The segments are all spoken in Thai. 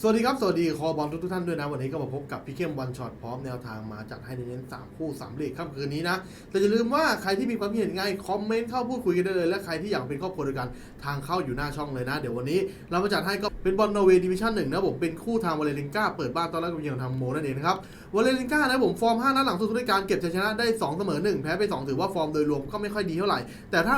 สวัสดีครับ สวัสดีคอบอลทุกทุกท่านด้วยนะ วันนี้ก็มาพบกับพี่เข้มวันช็อตพร้อมแนวทางมาจัดให้ในเน้นสามคู่สามเลขค่ำคืนนี้นะ แต่อย่าลืมว่าใครที่มีความเห็นไงคอมเมนต์เข้าพูดคุยกันได้เลย และใครที่อยากเป็นครอบครัวเดียวกันทางเข้าอยู่หน้าช่องเลยนะ เดี๋ยววันนี้เรามาจัดให้ก็เป็นบอลนอร์เวย์ดิวิชั่นหนึ่งนะผมเป็นคู่ทางวาเลริงกาเปิดบ้านต้อนรับกับเยือนทางโมนั่นเองนะครับวาเลริงกานะผมฟอร์ม5นัดหลังสุดด้วยการเก็บชัยชนะได้2เสมอ1แพ้ไป2ถือว่าฟอร์มโดยรวมก็ไม่ค่อยดีเท่าไหร่แต่ถ้า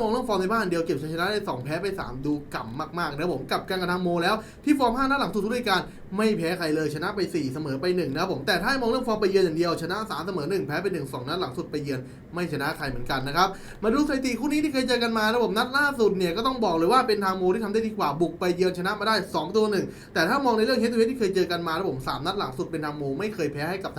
มองเรื่องฟอร์มในบ้านเดียวเก็บชัยชนะได้2แพ้ไป3ดูก่ำมากๆนะผมกับการกระทำโมแล้วที่ฟอร์ม5นัดหลังสุดด้วยการไม่แพ้ใครเลยชนะไป 4 เสมอไป1นะครับผมแต่ถ้ามองเรื่องฟอร์มไปเยือนอย่างเดียวชนะ3เสมอ1แพ้ไป1 2นัดหลังสุดไปเยือนไม่ชนะใครเหมือนกันนะครับมาดูสถิติคู่นี้ที่เคยเจอกันมานะผมนัดล่าสุดเนี่ยก็ต้องบอกเลยว่าเป็นทางโมที่ทำได้ดีกว่าบุกไปเยือนชนะมาได้2ตัวหนึ่งแต่ถ้ามองในเรื่องเฮดทูเฮดที่เคยเจอกันมานะผมสามนัดหลังสุดเป็นทางโมไม่เคยแพ้ให้กับท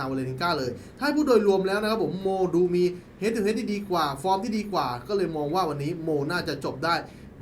างวาเลนติก้าเลย ถ้าพูดโดยรวมแล้วนะครับผมโมดูมีเฮดทูเฮดที่ดีกว่า ฟอร์มที่ดีกว่า ก็เลยมองว่าวันนี้โมน่าจะจบได้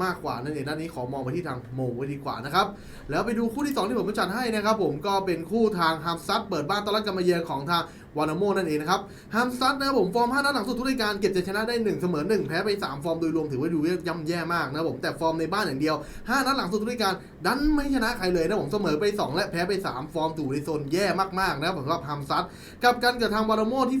มากกว่านั่นเองด้านนี้ขอมองไปที่ทางโมไว้ดีกว่านะครับ แล้วไปดูคู่ที่ 2 ที่ผมจัดให้นะครับผมก็เป็นคู่ทางฮัมซัตเปิดบ้านต้อนรับการมาเยือนของทาง วานาโมนั่นเองนะครับฮัมซัตนะครับผมฟอร์ม5นัดหลังสุดทุกรายการเก็บชัยชนะได้ 1 เสมอ 1 แพ้ไป 3 ฟอร์มโดยรวมถือว่าดูย่ำแย่มากนะครับผมแต่ฟอร์มในบ้านอย่างเดียว 5 นัดหลังสุดทุกรายการดันไม่ชนะใครเลยนะผมเสมอไป 2 และแพ้ไป 3 ฟอร์มถูในโซนแย่มากๆนะครับสำหรับฮัมซัตกับกันกับทางวานาโมที่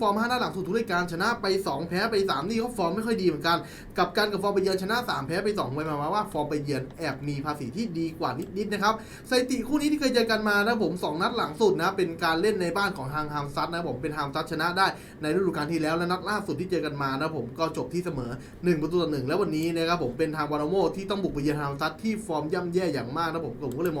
ฟอร์ม5นัดหลังสุดทุกรายการชนะไป 2 แพ้ไป 3 นี่เขาฟอร์มไม่ค่อยดีเหมือนกัน กับการกับฟอร์มไปเยือนชนะ 3 แพ้ไป2ไปมาว่าฟอร์มไปเยือนแอบมีภาษีที่ดีกว่านิดๆนะครับสถิติคู่นี้ที่เคยเจอกันมานะผม 2 นัดหลังสุดนะเป็นการเล่นในบ้านของทางฮามซัตนะผมเป็นฮามซัตชนะได้ในฤดูกาลที่แล้วและนัดล่าสุดที่เจอกันมานะผมก็จบที่เสมอ 1 ประตูต่อหนึ่งแล้ววันนี้นะครับผมเป็นทางวานาโมที่ต้องบุกไปเยือนฮามซัตที่ฟอร์มย่ำแย่อย่างมากนะผมผมก็เลยม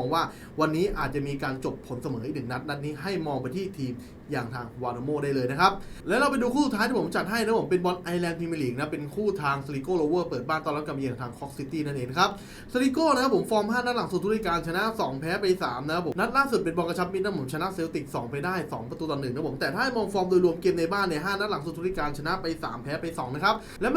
องว่า วันนี้อาจจะมีการจบผลเสมออีกหนึ่งนัดนัดนี้ให้มองไปที่ทีมอย่างทางวานาโมได้เลยนะครับ แล้วเราไปดูคู่สุดท้ายที่ผมจัดให้นะผมเป็นบอลไอแลนด์พรีเมียร์ลีกนะเป็นคู่ทางสลิโกโรเวอร์เปิดบ้านต้อนรับกับเยือนทางคอกซิตี้นั่นเองครับสติโก้นะครับผมฟอร์ม 5 นัดหลังสุดทุกรายการชนะ 2 แพ้ไป 3 นะครับผมนัดล่าสุดเป็นบอลกระชับมิตรนะผมชนะเซลติก 2 ไปได้ 2 ประตูต่อหนึ่งนะผมแต่ถ้าให้มองฟอร์มโดยรวมเกมในบ้านเนี่ย5นัดหลังสุดทุกรายการชนะไป 3 แพ้ไป 2 นะครับ แล้วม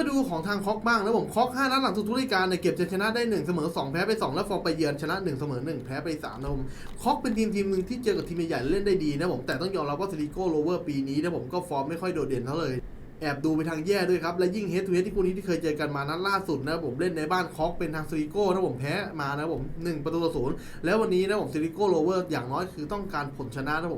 าดูของทางคอกบ้างนะผมคอก5นัดหลังสุดทุกรายการเนี่ยเก็บจะชนะได้ 1 เสมอ 2 แพ้ไป 2 แล้วฟอร์มไปเยือนชนะ 1 เสมอ 1 แพ้ไป3นะผมคอกเป็นทีมทีมหนึ่งที่เจอกับทีมใหญ่เล่นได้ดีนะผมแต่ต้องยอมรับว่าสติโก้โรเวอร์ปีนี้นะผมก็ฟอร์มไม่ค่อยโดดเด่นเท่าเลย แอบดูไปทางแย่ด้วยครับ และยิ่งเฮดทูเฮดที่คู่นี้ที่เคยเจอกันมานัดล่าสุดนะผมเล่นในบ้านคอกเป็นทางซิลิโก้นะผมแพ้มานะผม1ประตูต่อศูนย์แล้ววันนี้นะผมซิลิโก้โรเวอร์อย่างน้อยคือต้องการผลชนะนะผ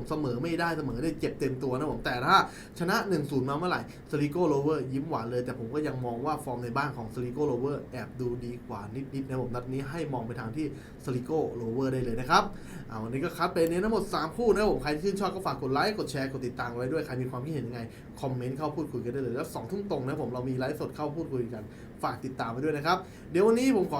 มเสมอไม่ได้เสมอได้เจ็บเต็มตัวนะผมแต่ถ้าชนะ 1-0 มาเมื่อไหร่ซิลิโก้โรเวอร์ยิ้มหวานเลย แต่ผมก็ยังมองว่าฟอร์มในบ้านของซิลิโก้โรเวอร์แอบดูดีกว่านิดๆนะผมนัดนี้ให้มองไปทางที่ซิลิโก้โรเวอร์ได้เลยนะครับ เอาวันนี้ก็คัดไปเน้นทั้งหมด 3 คู่นะผมใครที่ชื่นชอบก็ฝากกดไลค์กดแชร์กดติดตามไว้ด้วยใครมีความคิดเห็นยังไงคอมเมนต์เข้าพูดคุยกันได้เลยแล้วสองทุ่มตรงนะผมเรามีไลฟ์สดเข้าพูดคุยกัน ฝากติดตามไปด้วยนะครับ เดี๋ยววันนี้ผมขอ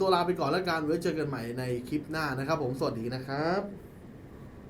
ตัวลาไปก่อนแล้วกันไว้เจอกันใหม่ในคลิปหน้านะครับ ผมสวัสดีนะครับ